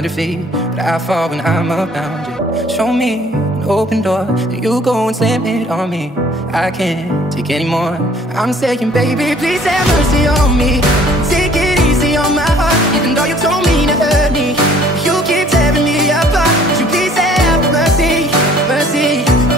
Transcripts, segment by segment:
hard to feed, but I fall when I'm around you. Show me an open door and you go and slam it on me. I can't take anymore. I'm saying, baby, please have mercy on me. Take it easy on my heart, even though you told me to hurt me. You keep tearing me apart. Would you please have mercy, mercy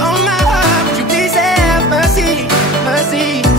on my heart? Would you please have mercy, mercy?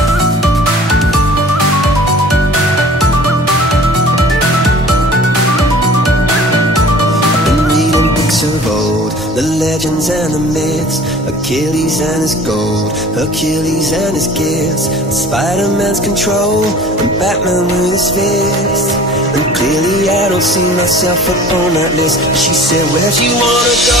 I don't see myself up on that list. She said, Where'd you wanna go?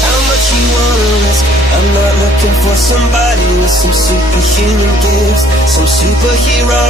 How much you wanna risk? I'm not looking for somebody with some superhuman gifts, some superhero,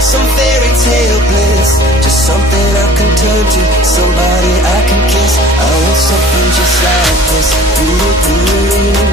some fairy tale bliss. Just something I can turn to, somebody I can kiss. I want something just like this. Ooh, ooh, ooh,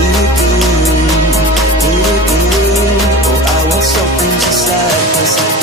ooh, ooh, ooh. Oh, I want something just like this.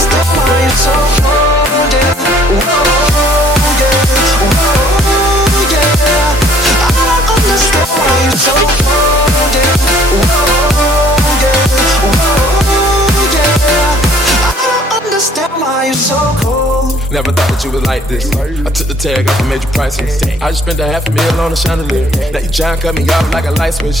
Priceless. I just spent a half a meal on a chandelier. Now you trying to cut me off like a light switch.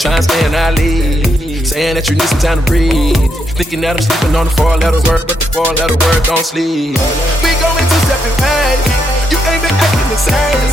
Trying to stay in our league. Saying that you need some time to breathe. Thinking that I'm sleeping on the four letter word, but the four letter word don't sleep. We going two separate ways. You ain't been acting the same.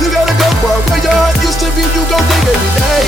You gotta go, boy. Where your heart used to be, you gon' dig every day.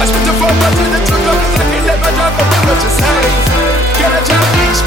I spent the four months in the truck, cause I can't let my job go do what you say. Get a job, each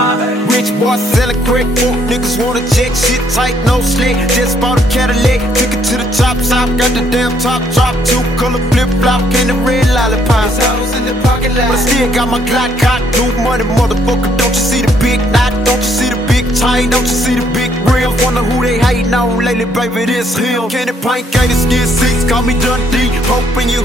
Rich boy selling crack, fuck niggas wanna check shit tight, no slick. Just bought a Cadillac, took it to the top top, got the damn top drop, two color flip flop, and the red lollipop. in the lot, but I still got my Glock cock, new money, motherfucker. Don't you see the big knot? Don't you see the big chain? Don't you see the big rim? Wonder who they hating on lately, baby, this him. Candy Pint, Gator Skin Six, call me Dundee. Hope in your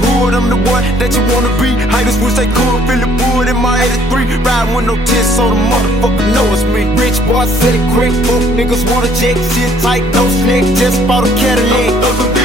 hood, I'm the one that you wanna be. Haters wish they could feel the wood in my 83. Riding with no tits, so the motherfucker know it's me. Rich boy, city quick, book niggas wanna jack shit tight, no slick. Just bought a Cadillac.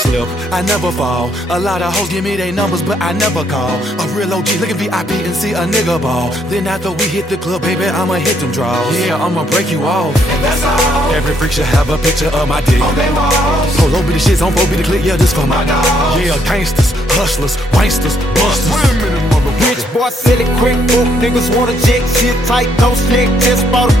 I never fall. A lot of hoes give me their numbers, but I never call. A real OG look at VIP and see a nigga ball. Then after we hit the club, baby, I'ma hit them draws. Yeah, I'ma break you off. And that's all. Every freak should have a picture of my dick. On their walls. Polo be the shits on 4 be the click, yeah, this for my dog. Yeah, gangsters, hustlers, wanksters, busters. Wait a minute, Rich boy, silly quick, book niggas wanna jack shit tight, no slick. Just bought a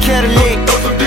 Cadillac.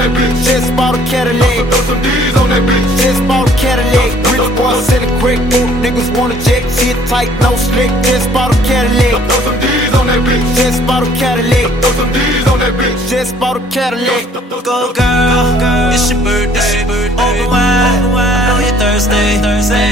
That bitch. Just bought a Cadillac. Throw some D's on that bitch. Just bought a Cadillac. Rich boy, silly quick, book niggas wanna jack shit tight, no slick. Just bought a Cadillac. Throw some D's on that bitch. Just bought a Cadillac. Throw some D's on that bitch. Just bought a Cadillac. Go girl, it's your birthday. Over wine, know you're Thursday. Thursday,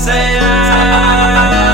say yeah.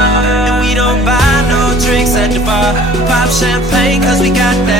And we don't buy no drinks at the bar. Pop champagne, cause we got that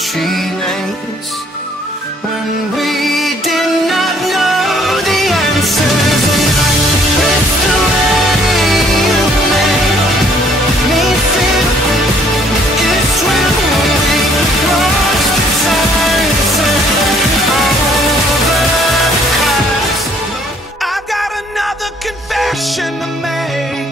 Tree nights when we didn't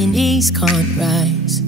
and your knees can't rise.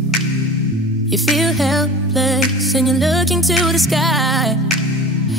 You feel helpless and you're looking to the sky.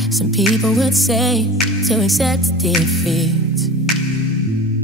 Some people would say to accept defeat.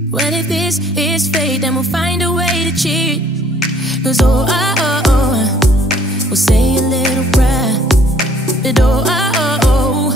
What if this is fate? Then we'll find a way to cheat. Cause oh, oh, oh, oh, we'll say a little prayer. But oh, oh, oh, oh,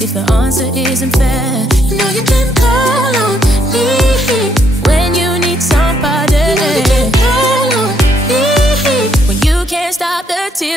if the answer isn't fair, you know you can call on me when you need somebody. You can call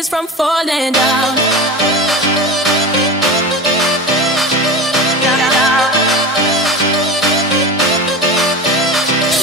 tears from falling down.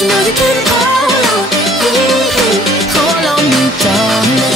Know you can on on me,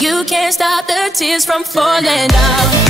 you can't stop the tears from falling down.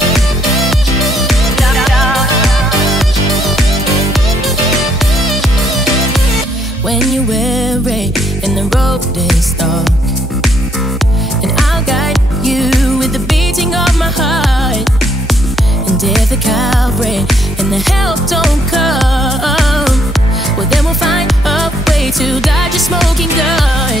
And the Calvary and the help don't come, well then we'll find a way to dodge a smoking gun.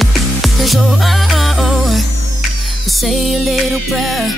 Cause oh, uh, uh, oh, oh, oh, we'll say a little prayer.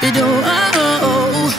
But oh, oh, oh, oh,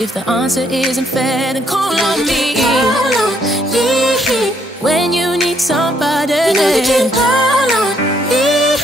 if the answer isn't fair, then call on me. Call on me when you need somebody. You know you can call on me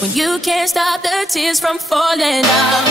when you can't stop the tears from falling down.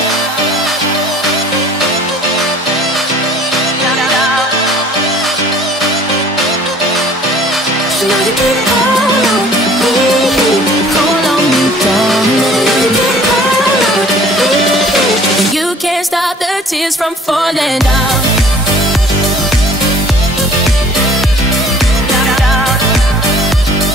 Tears from falling down.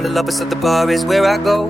Find the lovers at the bar is where I go.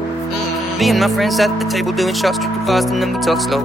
Me and my friends at the table doing shots, drinking fast, and then we talk slow.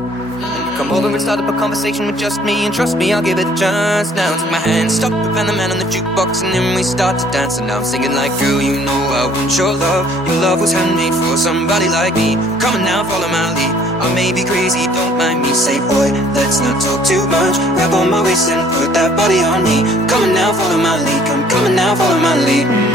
Come over and start up a conversation with just me, and trust me, I'll give it a chance. Now take my hand, stop and the man on the jukebox, and then we start to dance. And now I'm singing like, girl, you know I want your love. Your love was handmade for somebody like me. Come on now, follow my lead. I may be crazy, don't mind me. Say, boy, let's not talk too much. Grab on my waist and put that body on me. Come on now, follow my lead. Come, on now, follow my lead.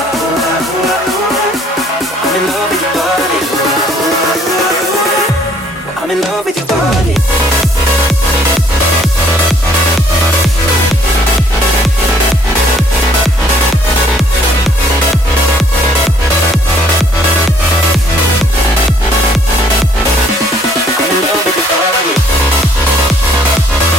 Bye.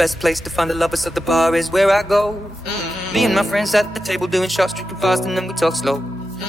Best place to find the lovers, so the bar is where I go. Mm-hmm. Me and my friends at the table doing shots, drinking fast, and then we talk slow.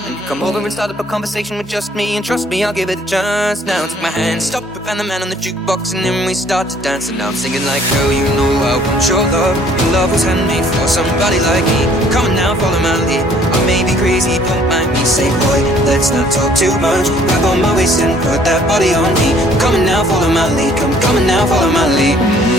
And you come over and start up a conversation with just me, and trust me, I'll give it a chance. Now take my hand, stop it, and the man on the jukebox, and then we start to dance. And now I'm singing like, girl, you know I want your love. Your love was handmade for somebody like me. Come on now, follow my lead. I may be crazy, don't mind me. Say, boy, let's not talk too much. Grab on my waist and put that body on me. Come on now, follow my lead. Come, come on now, follow my lead.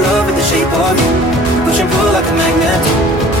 I'm in love with the shape of you. Push and pull like a magnet.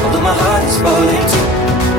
Although my heart is falling too.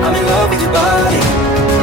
I'm in love with your body.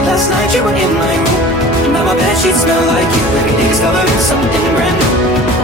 Last night you were in my room. Now my bed sheets smell like you. Every day discovering something brand new.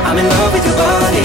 I'm in love with your body.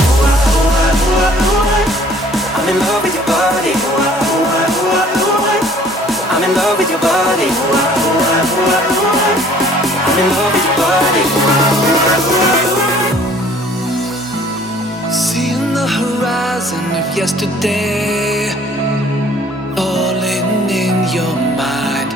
I'm in love with your body. I'm in love with your body. I'm in love with your body. Horizon of yesterday falling in your mind.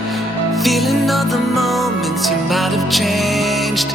Feeling all the moments you might have changed.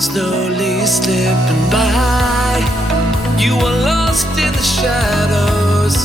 Slowly slipping by. You are lost in the shadows.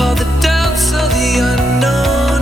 All the doubts of the unknown.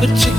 But you